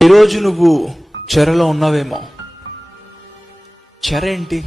ఈరోజు నువ్వు చెరలో ఉన్నావేమో. చెర ఏంటి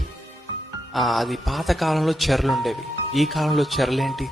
అది పాత కాలంలో చెరలు ఉండేవి ఈ కాలంలో చెరలేంటి?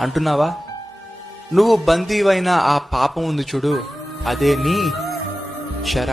అంటున్నావా? నువ్వు బందీవైన ఆ పాపం ఉంది చూడు అదే నీ చెర.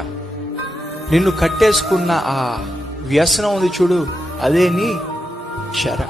నిన్ను కట్టేసుకున్న ఆ వ్యసనం ఉంది చూడు అదే నీ చెర.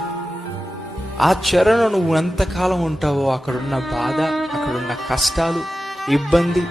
ఆ చెరలో నువ్వు ఎంతకాలం ఉంటావో అక్కడున్న బాధ అక్కడున్న కష్టాలు ఇబ్బంది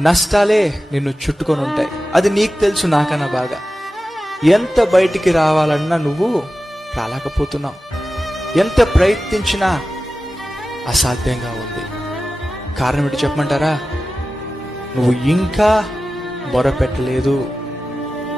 నష్టాలే నిన్ను చుట్టుకొని ఉంటాయి. అది నీకు తెలుసు నాకన్నా బాగా. ఎంత బయటికి రావాలన్నా నువ్వు రాలేకపోతున్నావు. ఎంత ప్రయత్నించినా అసాధ్యంగా ఉంది. కారణం ఏంటి చెప్పమంటారా? నువ్వు ఇంకా మొరపెట్టలేదు.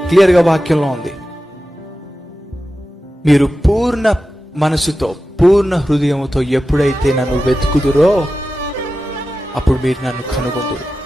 క్లియర్గా వాక్యంలో ఉంది. మీరు పూర్ణ మనసుతో పూర్ణ హృదయంతో ఎప్పుడైతే నన్ను వెతుకుదురో అప్పుడు మీరు నన్ను కనుగొందురు.